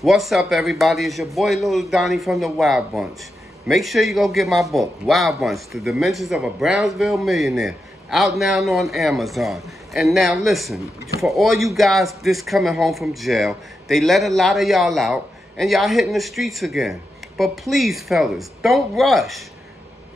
What's up, everybody? It's your boy Little Donnie from the Wild Bunch. Make sure you go get my book, Wild Bunch: The Dimensions of a Brownsville Millionaire, out now on Amazon. And now listen, for all you guys this coming home from jail, they let a lot of y'all out, and y'all hitting the streets again. But please, fellas, don't rush.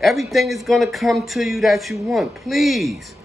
Everything is gonna come to you that you want. Please.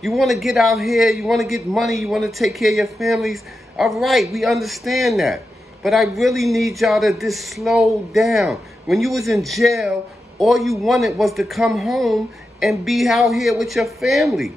You want to get out here, you want to get money, you want to take care of your families. All right, we understand that. But I really need y'all to just slow down. When you was in jail, all you wanted was to come home and be out here with your family.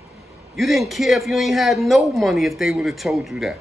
You didn't care if you ain't had no money if they would have told you that.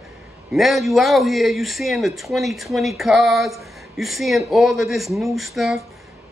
Now you out here, you seeing the 2020 cars, you seeing all of this new stuff,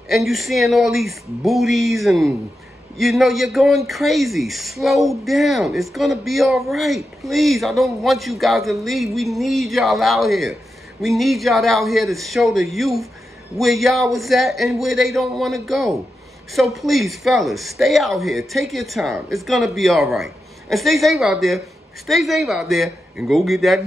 and you seeing all these booties and you know you're going crazy. Slow down. It's gonna be all right. Please, I don't want you guys to leave. We need y'all out here. We need y'all out here to show the youth where y'all was at and where they don't want to go. So please, fellas, stay out here. Take your time. It's going to be all right. And stay safe out there. Stay safe out there and go get that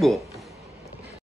book.